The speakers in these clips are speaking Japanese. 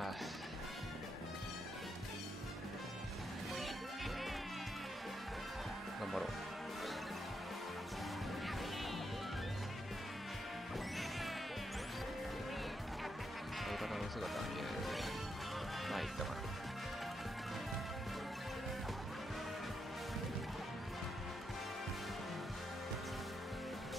Ah.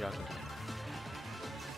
開く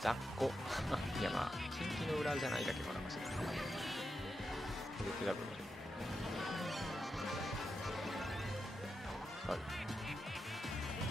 雑魚いやまあ近畿の裏じゃないだけまだましだ入れてた分はい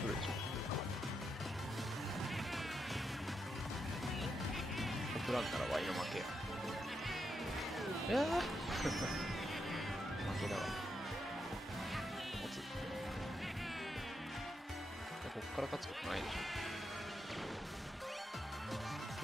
来るでしょ振らんたらワイの負けやえー、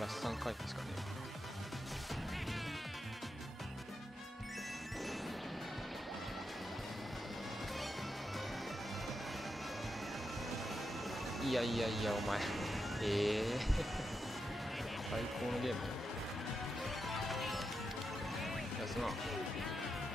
ラス3回ですかね。いやいやいやお前。え えー、最高のゲームやすまん今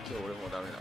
日俺もうダメだ。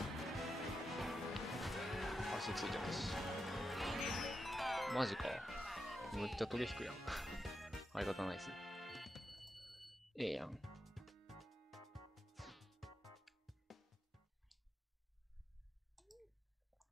足ついちゃったしマジか。むっちゃトゲ引くやん。相方ナイスええやん。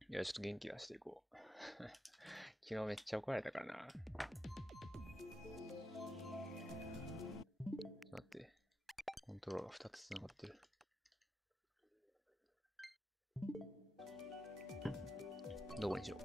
いやちょっと元気出していこう。昨日めっちゃ怒られたからな。ちょっと待って。コントローラー2つ繋がってる。どこにしよ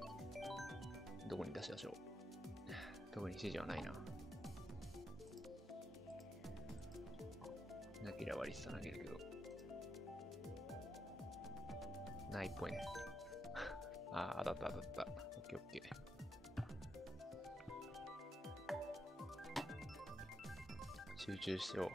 う。どこに出しましょう。特に指示はないな。なければリスト投げるけど。ないっぽいね。ああ、当たった当たった。オッケーオッケー。集中しよ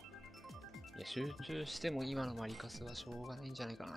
う。いや、集中しても今のマリカスはしょうがないんじゃないかな。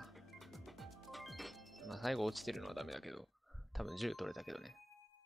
まあ最後落ちてるのはダメだけど、多分10取れたけどね。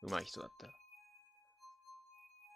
上手い人だったら。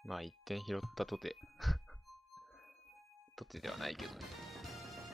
まあ1点拾ったとて とてではないけどね。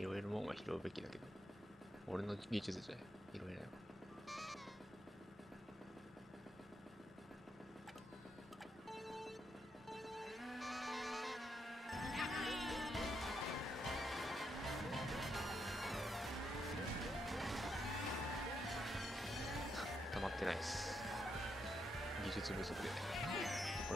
拾えるもんは拾うべきだけど。俺の技術じゃ拾えないわ。溜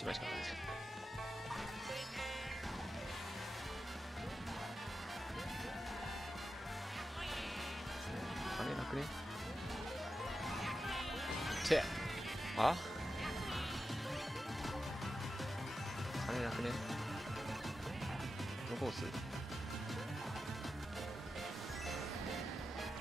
一枚しかないです。金なくね？てあ？金なくね？どこ押す？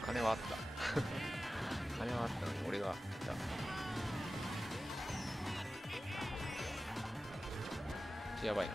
金はあった。金はあったのに俺がいた。やばいな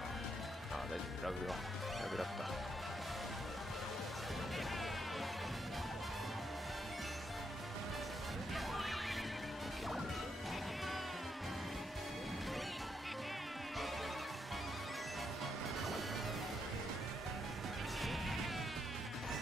あ大丈夫ラグがラグだった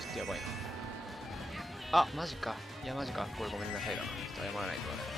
ちょっとやばいな。あ、マジか。いや、マジか。これごめんなさいだな。ちょっと謝らないとあれ。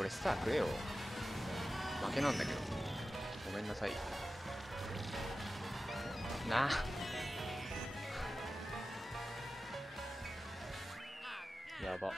これスターくれよ。負けなんだけど。ごめんなさい。なあ。やば。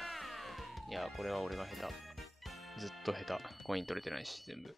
いや、これは俺が下手。ずっと下手。コイン取れてないし、全部。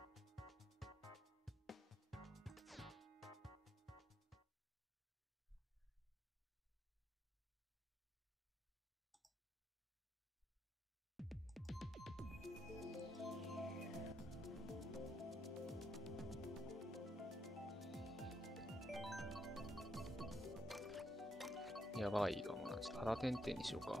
やばいかもな。ちょっと腹点々にしようか。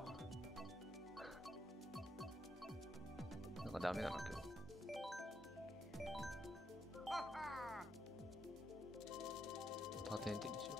なんかダメだな、今日。腹点々にしよ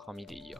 う。紙でいいや。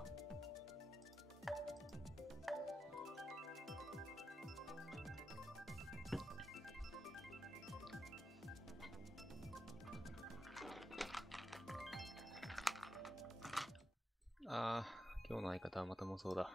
そうだ。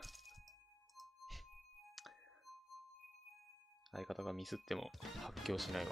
相方がミスっても発狂しないわ。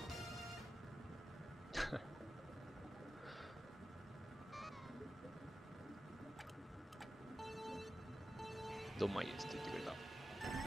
どんまいですって言ってくれた。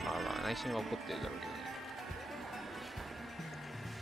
まあまあ内心は怒ってるだろうけどね。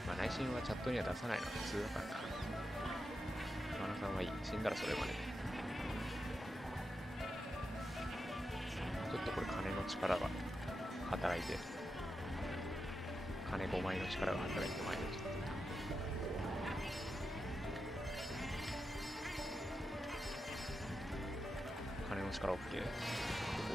まあ内心はチャットには出さないのが普通だからな。今野さんはいい。死んだらそれまで。ち力が働いて、金5枚の力が働いて前にちょっと。金の力 OK。追い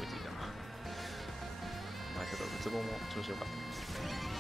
ついたな。まあちょっとウツボも調子良かった。です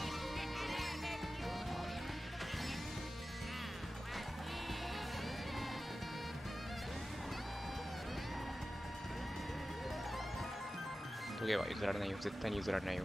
ゲは譲られないよ。絶対に譲られないよ。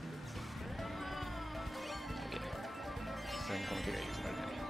OK。さすがにこの距離は譲られない。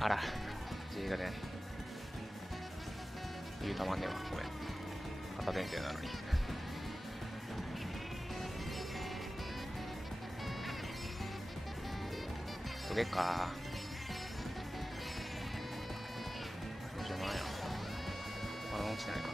あら、G が出ない。言うたまんねえわ、ごめん。片点々なのに。トゲか。どうしようもないなまだ落ちてないか。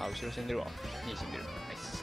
なあ後ろ死んでるわ。2位死んでる。ナイス。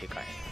でかい。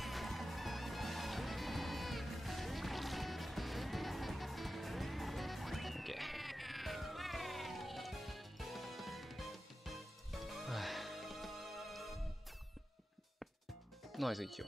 ナイス一応。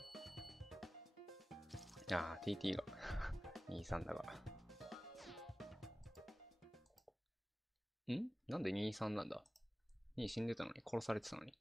ああ、TT が 23だから。ん？なんで23なんだ ?2 死んでたのに殺されてたのに。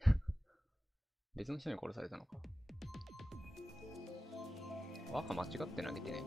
別の人に殺されたのか。赤間違って投げてね。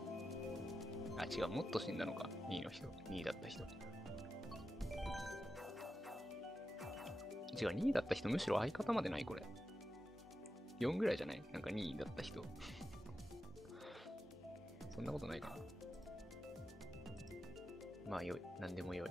あ、違う、もっと死んだのか。2位の人。2位だった人。違う、2位だった人、むしろ相方までない、これ。4ぐらいじゃない？なんか2位だった人。そんなことないかな。まあよい。なんでもよい。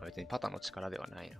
あ別にパタの力ではないな。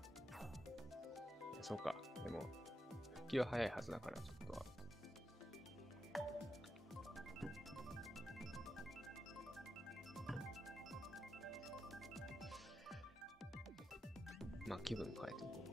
そうか。でも、復帰は早いはずだから、ちょっとは。まあ気分変えていこう。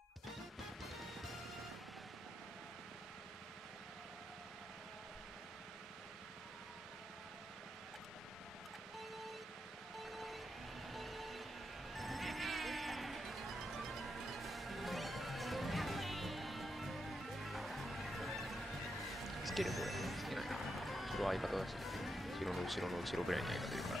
後ろぐらいに相方いるから。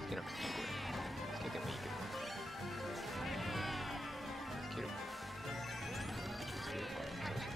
つけなくていいこれ。つけてもいいけど。つける。つけるか。そうそう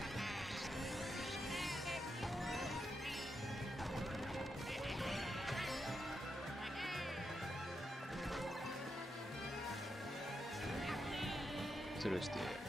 スルーして、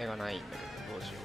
金がないんだけど、どうしよう。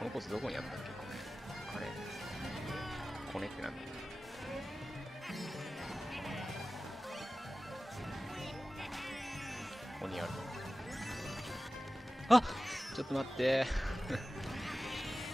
このコースどこにあったっけ？コネ。金。コネってなんだここにあるあちょっと待って。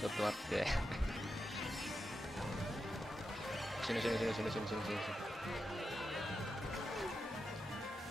ちょっと待って。死ぬ死ぬ死ぬ死ぬ死ぬ死ぬ死ぬ。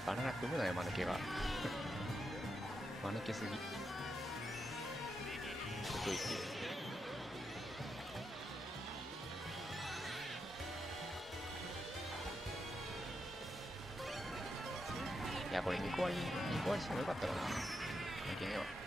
バナナ組むなよ、間抜けが。間抜けすぎ。といて。いや、これ2個割り、2個割りしてもよかったかな。いけねえわ。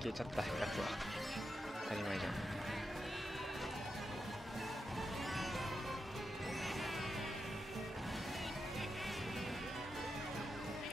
消えちゃった、やつは。当たり前じゃん。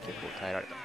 結構耐えられた。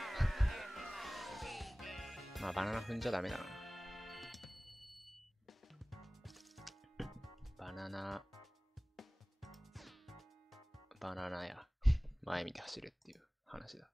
まあ、バナナ踏んじゃダメだな。バナナ、バナナや。前見て走れっていう話だ。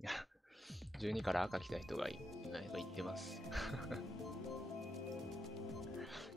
いや、12から赤来た人がいないか言ってます。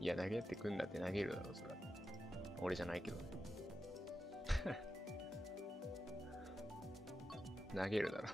いや、投げてくんだって投げるだろ、そら。俺じゃないけどね。投げるだろ。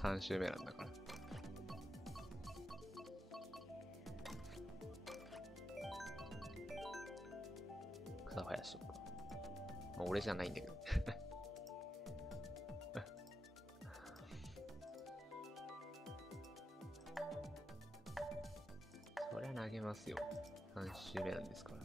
3周目なんだから。草生やしとくか。まあ、俺じゃないんだけど。りゃ投げますよ。3周目なんですから。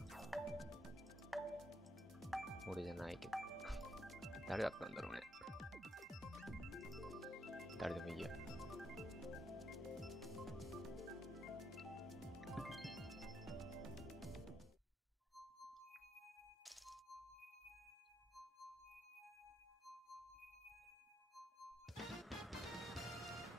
俺じゃないけど。誰だったんだろうね。誰でもいいや。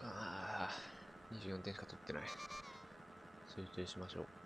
ああ、24点しか取ってない。集中しましょう。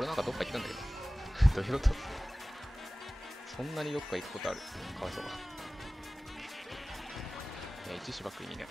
俺なんかどっか行ったんだけど。どういうこと？そんなにどっか行くことある？かわいそうか。いや、一芝君いいね。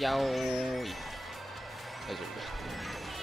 やおーい。大丈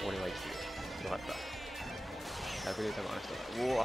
夫。俺は生きてる。よかった。楽で多分あの人が。うわ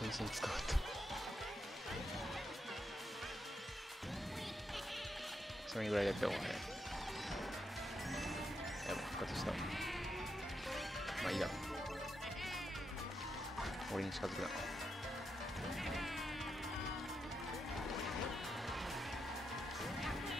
本当に使うと。それぐらいだったよ、お前。やば、復活した。まあいいだろう。俺に近づくな。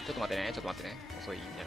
ちょっと待ってね、ちょっと待ってね。遅いんじゃない？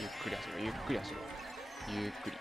ゆっくり走ろう、ゆっくり走ろう。ゆっくり。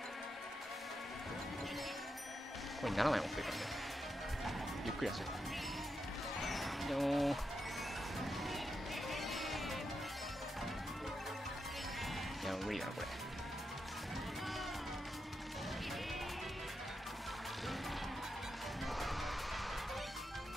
これ7枚持ってるからね。ゆっくり走ろう。よ。いや、無理だな、これ。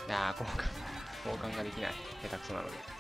いや、交換、交換ができない。下手くそなので。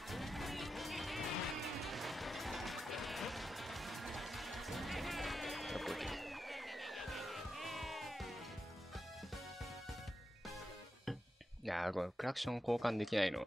クラクション交換できないの、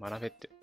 学べって。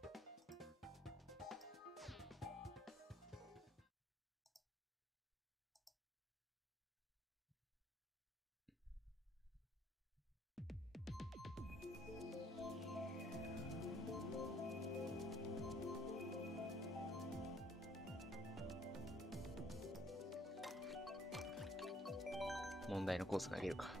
問題のコース投げるか。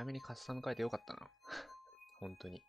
早めにカスタム変えてよかったな。本当に。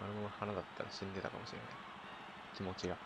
あのまま花だったら死んでたかもしれない。気持ちが。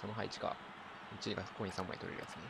その配置か。1位がコイン3枚取れるやつね。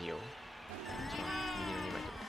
いいよ。一番右の2枚取る。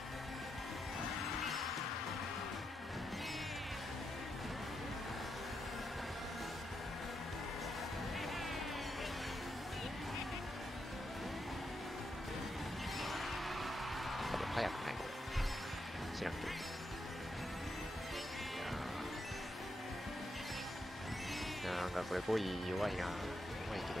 これ5位弱いな。弱いけど、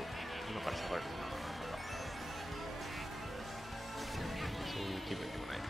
今から下がるのかな。なんかそういう気分でもない。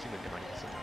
気分でマリカするな。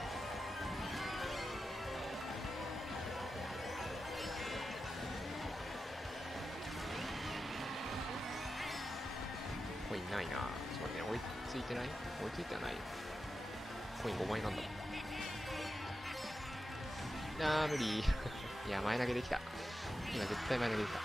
コインないなちょっと待ってね、追いついてない？追いついてはない。コイン5枚なんだもん。あー、無理。いや、前投げできた。今絶対前投げできた。あ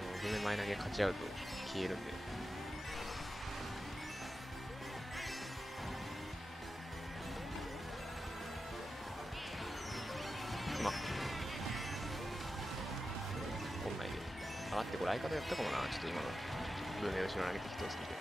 の、全然前投げ勝ち合うと消えるんで。すまん。こんないで。あ、待って、これ相方やったかもな。ちょっと今の。ブーメ後ろ投げて人をすぎて。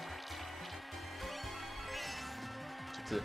きつ。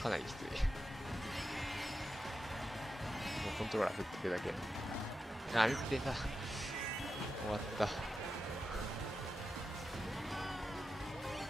かなりきつい。コントローラー振ってるだけ。あ、見てた。終わった。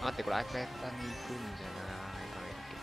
待って、これ相方に行くんじゃないかないっけ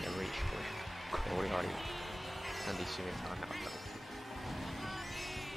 いや、無理。これ、これ俺が悪い。なんで一周目下がんなかったの？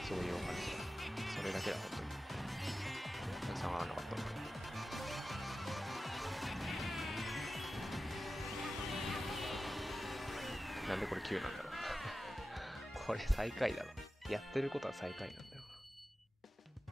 そういう感じだ。それだけだ、本当に。下がらなかったのなんでこれ9なんだ？これ最下位だろ。やってることは最下位なんだよ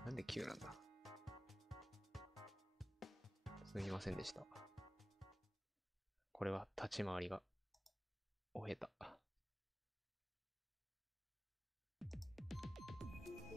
な。んで9なんだ？すみませんでした。これは立ち回りが、お下手。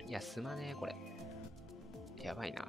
いや、すまねえ、これ。やばいな。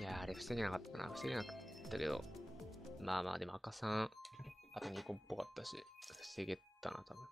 いや、あれ防げなかったな。防げなかったけど、まあまあ、でも赤さん、あと2個っぽかったし、防げたな、多分。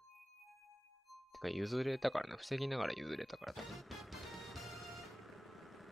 てか、譲れたからな。防ぎながら譲れたから、多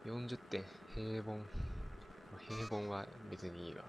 分。40点、平凡。平凡は別にいいわ。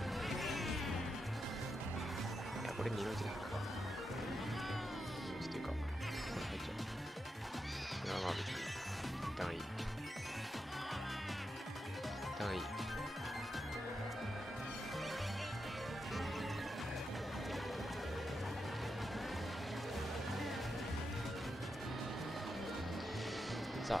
さあ、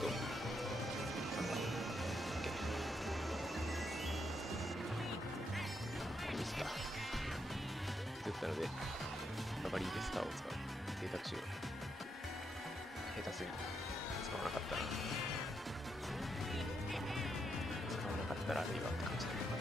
どうなんだ ?OK。ミスター。と言ったので、ババリーでスターを使う選択肢を下手すぎる。使わなかったら、使わなかったらあるいはって感じだけど、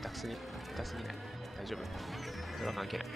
下手くすぎ、下手すぎない。大丈夫。それは関係ない。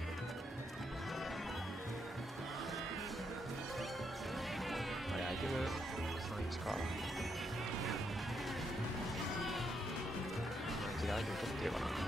31でアイテム取ってれば。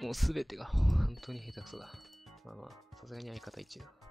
もうすべてが本当に下手くそだ。まあまあ、さすがに相方一だ。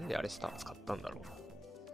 なんであれスター使ったんだろう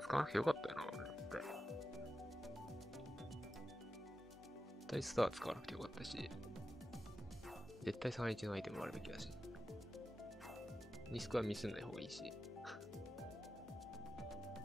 使わなくてよかったよな、絶対。絶対スター使わなくてよかったし、絶対31のアイテムあるべきだし、リスクはミスんない方がいいし、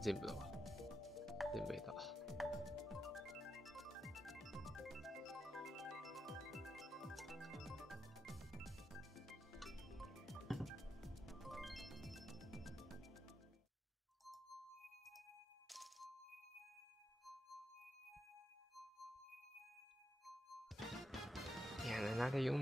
全部だわ。全部下手。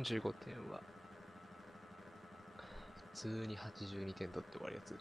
45点は、普通に82点取って終わるやつ。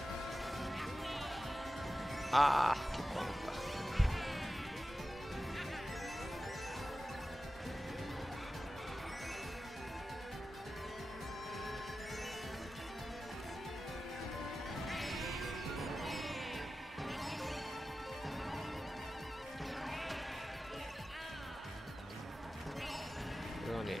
これはね、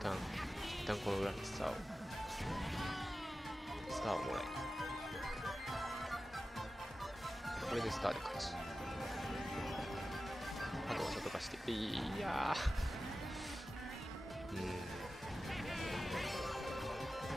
一旦、一旦この裏にスターを、スターをもらい、これでスターで勝ち。あとは外かして、いやー、うーん。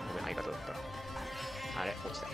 ごめん、相方だったら。あれ、落ちた。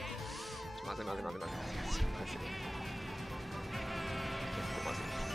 まずいまずいまずいまずい。まずい。結構まずい。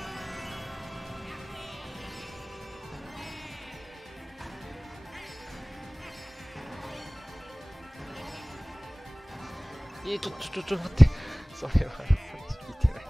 えー、ちょ、ちょ、ちょ、ちょ、待って。それは、聞いてない。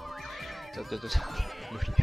ちょ、ちょ、ちょ、ちょ、無理だ。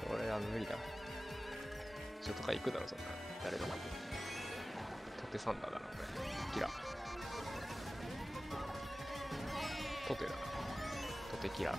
それは無理だ。ちょっとか行くだろ、そんな。誰でも。トテサンダーだな、これ。キラー。トテだな。トテキラ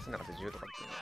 これ見せなかった10とかっていうのは。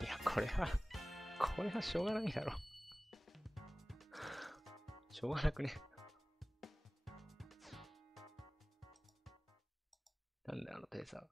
いや、これは、これはしょうがないだろ。しょうがなくね。なんだ、あのテレサ。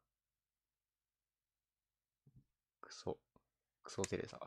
クソ、クソテレサ。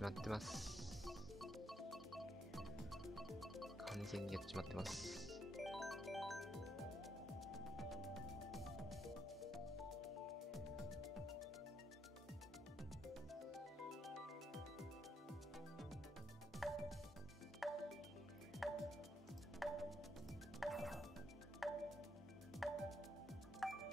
ちまってます。完全にやっちまってます。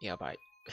やばい。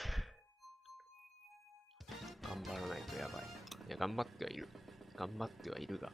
頑張らないとやばい。いや、頑張ってはいる。頑張ってはいるが、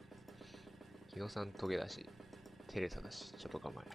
木野さんトゲだし、テレサだし、ちょっと構え。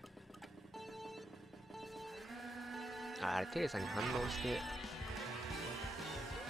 あ、あれ、テレサに反応して、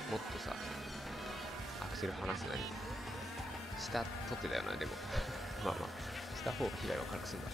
もっとさ、アクセル離すなり、下取ってたよな、でも。まあまあ、した方が被害は軽くすんだ。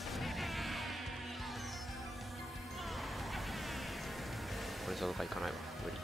これちょうどかいかないわ。無理。キ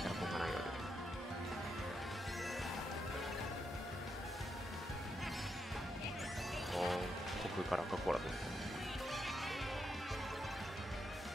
ャラコンがないようで。おー、虚空から赤コーラと。こ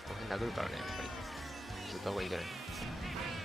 の辺殴るからね、やっぱり。ずった方がいいんじゃない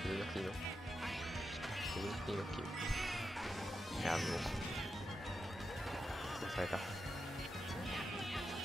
自分なくていいの自分なくていいのってい。や、もう。された。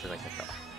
殺害された。まあ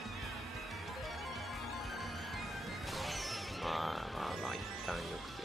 まあまあ、一旦よくて。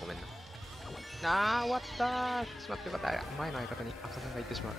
ごめんな。あー、終わったーしまってよかった。前の相方に赤さんが行ってしまう。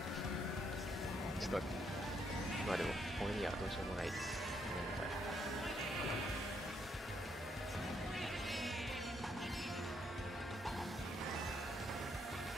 ちょっと待って。まあでも、俺にはどうしようもないです。ごめんなさい。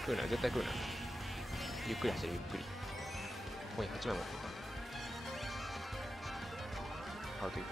食うな、絶対食うな。ゆっくり走る、ゆっくり。ここに8枚持ってるから。アウトいこ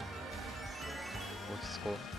う。落ち着こう。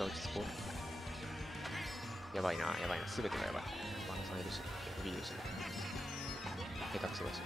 回落ち着こう。やばいな、やばいな。すべてがやばい。マナさんいるし、FB いるし。下手くそだし。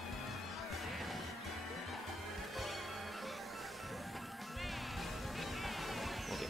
オッケー。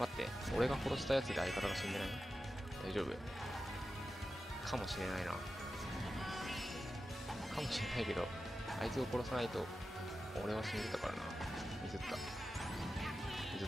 待って、俺が殺したやつで相方が死んでない大丈夫？かもしれないな。かもしれないけど、あいつを殺さないと、俺は死んでたからな。ミスった。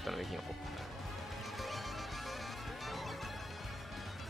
ったのでき残っ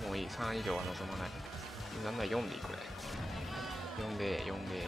た。もういい、3以上は望まない。なんなら4でいいくらい。4で、4で。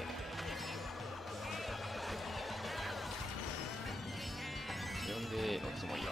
4でのつもりだ。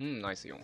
うん。うん、ナイス4。い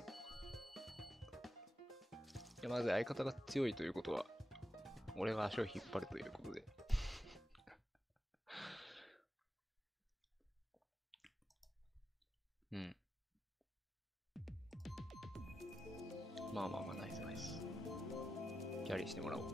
や、まず相方が強いということは、俺が足を引っ張るということで。うん。まあまあまあ、ナイスナイス。キャリーしてもらおう。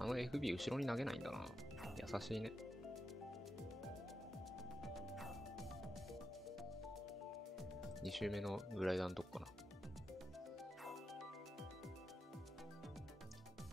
あの FB 後ろに投げないんだな。優しいね。2周目のグライダーのとこかな。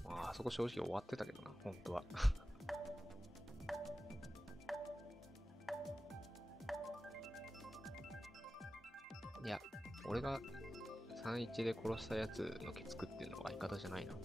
まあ、あそこ正直終わってたけどな、本当は。いや、俺が31で殺したやつのケツ食っていうのは相方じゃないな。て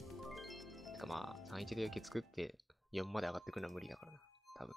かまあ、31でケツ食って4まで上がってくるのは無理だからな。多分。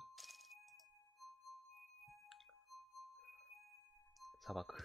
砂漠。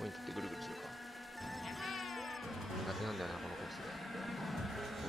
ポイントってぐるぐるするか。苦手なんだよな、このコースで。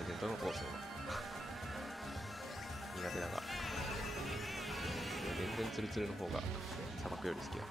全然どのコースも 苦手だが。全然ツルツルの方が砂漠より好きだ。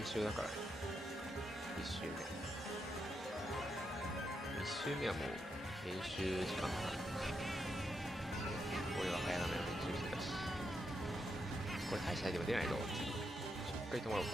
練習だからね。一周目。周目はもう練習時間かな。俺は早めの練習してたし。これ大祭でも出ないぞ。次。一回止まろうか。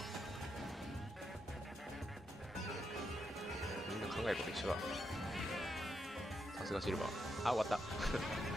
みんな考えること一緒だ。さすがシルバー。あ、終わった。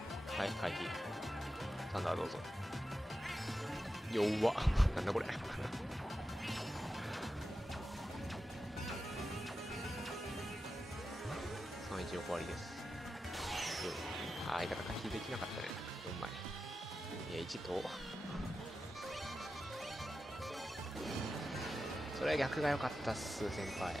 逆が良かったっす、先輩。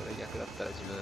それ逆だったら自分、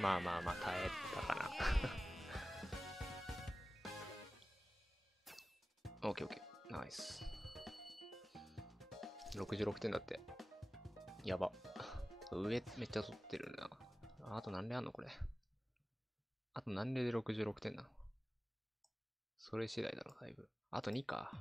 まあまあまあ耐えたかなオッケーオッケーナイス66点だってやば上めっちゃ取ってるなあと何例あんのこれあと何例で66点なのそれ次第だろ、だいぶ。あと2か。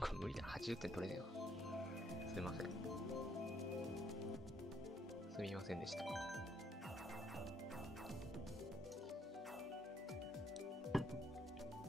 これ無理だな。80点取れねえわ。すいません。すみませんでした。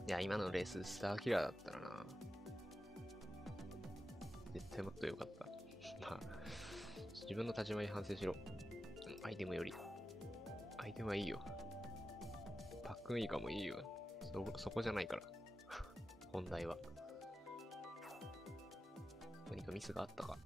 いや、今のレース、スターキラーだったらな。絶対もっと良かった。まあ、自分の立場に反省しろ。アイテムより。アイテムはいいよ。パックンいいかもいいよ。そ、そこじゃないから。本題は。何かミスがあったか。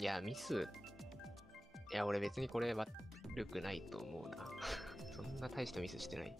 いや、ミス。いや、俺別にこれ悪くないと思うな。そんな大したミスしてない。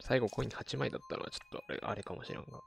最後コイン8枚だったのはちょっとあれあれかもしれんが。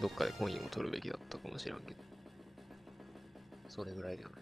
どっかでコインを取るべきだったかもしれんけど。それぐらいではない。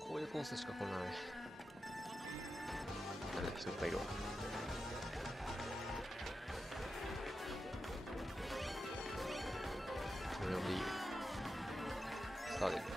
こういうコースしか来ない。誰だ、人いっぱいいるわ。それでいいよ。スター出るか。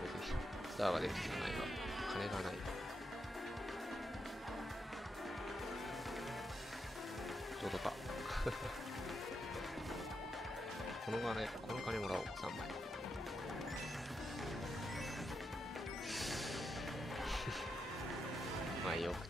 別に、スターが出る必要ないが、金がない。ちょうどか。この金、この金もらおう、3枚。まあよく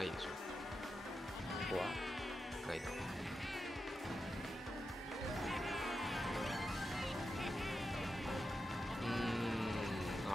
ないでしょ。ここは、ないな。うーん、あ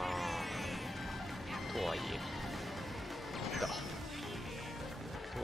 ー、とはいえ、だ。と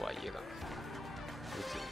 はいえだな。別に。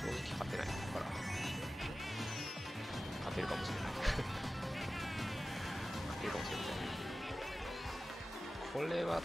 正直勝てないから、勝てるかもしれない。勝てるかもしれません。これは、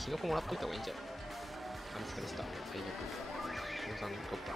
キノコもらっといた方がいいんじゃない？あ、見つかりした。最悪。キノさん取った。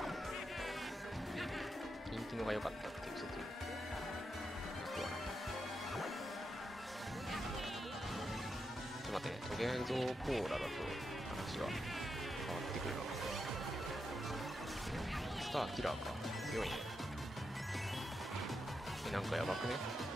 金キノが良かったっていう説も。僕はちょっと待ってね、トゲゾーコーラだと話が変わってくるな。スターキラーか。強いね。え、なんかやばくね？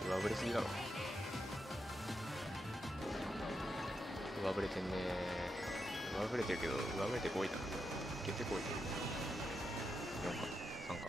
上振れすぎだろ。上振れてんね上振れてるけど、上振れてこいだな。いけてこい。4か、3か。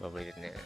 上振れてるね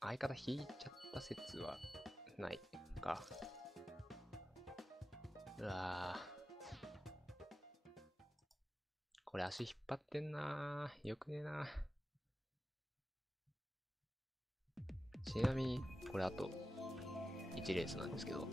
相方引いちゃった説はないか。うわぁ。これ足引っ張ってんなぁ。よくねえなちなみに、これあと1レースなんですけど、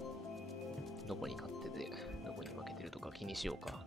どこに勝ってて、どこに負けてるとか気にしようか。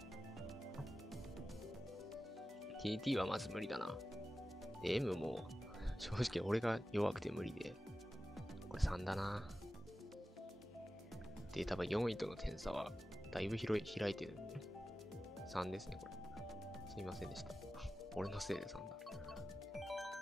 TT はまず無理だな。M も、正直俺が弱くて無理で、これ3だな。で、多分4位との点差は、だいぶ広い、開いてるんで、3ですね、これ。すいませんでした。俺のせいで3だ。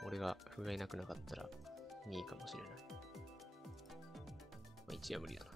俺が不甲斐なくなかったら2位かもしれない。まあ、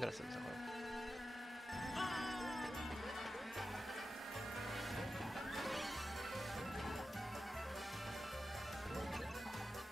んだらすぐ下がる。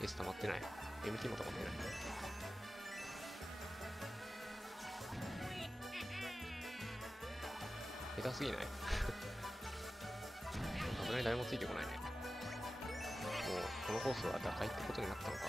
S 溜まってない。MT も溜まってない。下手すぎない？さすがに誰もついてこないね。もうこのコースは打開ってことになったのか。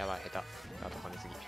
やばい、下手。あと噛みすぎ。さ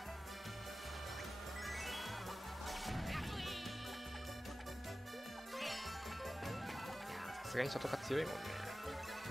すがにショトが強いもんね。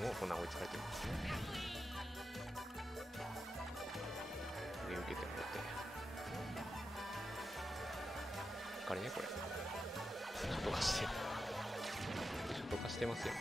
もうこんな追いつかれてる。上受けてもらって。かりね、これ。ショト化してる。ショト化してますよ。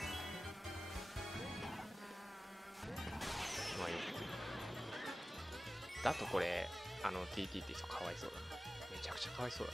だとこれ、あの TT って人かわいそうだな。めちゃくちゃかわいそうだ。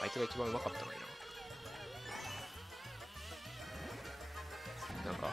あいつが一番うまかったのにな。なんか、し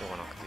ょうがなくて、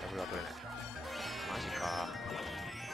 ダブルは取れない。マジか。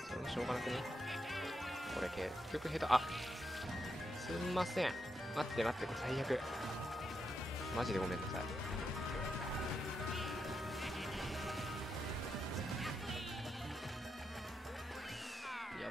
それもしょうがなくね。これ結局下手、あすんません。待って待って、これ最悪。マジでごめんなさい。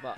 ば。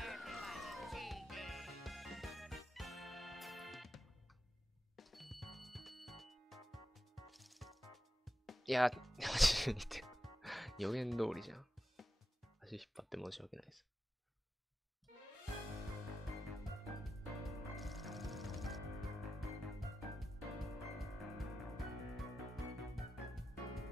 いや、82点。予言通りじゃん。足引っ張って申し訳ないです。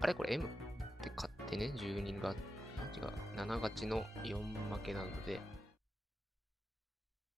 あれ？これ？M って勝ってね、12が、あ違う、7勝ちの4負けなので、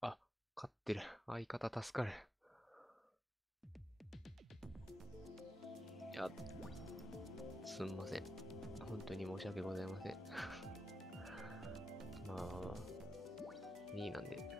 あ、勝ってる。相方助かる。いや、すんません。本当に申し訳ございません。まあ、2位なんで、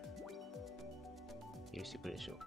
許してくれでしょう。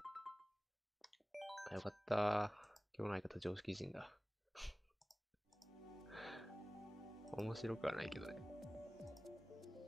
あ、よかった。今日の相方常識人だ。面白くはないけどね。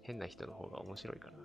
変な人の方が面白いかな。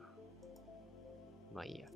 まあいいや。